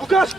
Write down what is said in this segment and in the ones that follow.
Łukasz!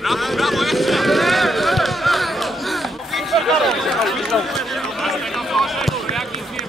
Brawo, brawo, jeszcze! Jak nic nie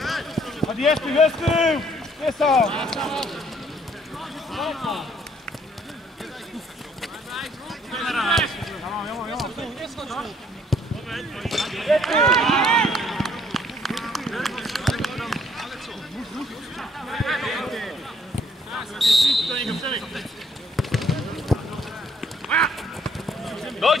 Chodź,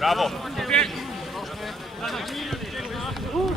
jest jest. Tu!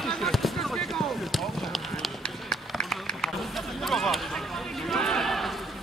Jest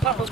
Brawo!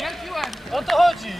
Jest, jest! O! To chodzi!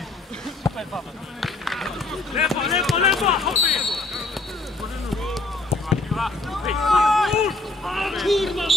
Lewo, lewo, lewo! Hopy! Kurwa!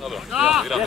Dobra, gramy.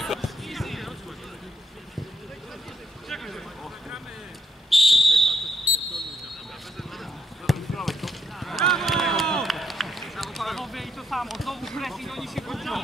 Panowie i to samo, znowu pressing, oni się budzą.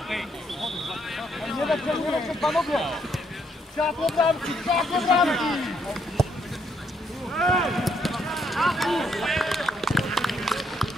Nie lecę, nie lecę, panowie! Światło bramki, światło bramki!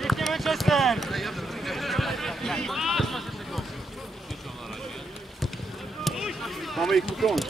Pięknie Manchester! Mamy ich ukląć.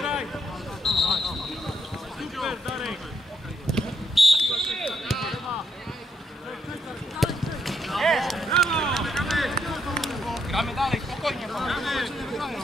Graj! Super, Darek! Gramy dalej, spokojnie.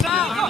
Brawo!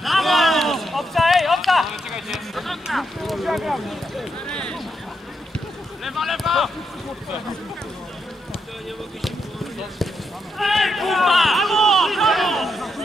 Brawo! Obca, ej, obca! Lewa, lewa! Ej, kurwa! Brawo! Brawo!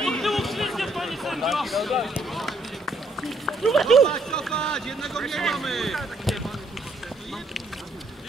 I tu wszyscy, panie sędzio!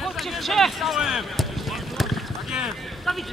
Chodźcie w trzech! Chciałem! Tak jest! Dawid!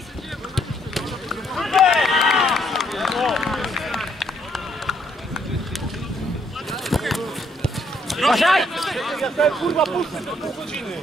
Ja kurwa puszczę do pół godziny!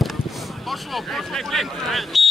Poszło, poszło, poszło!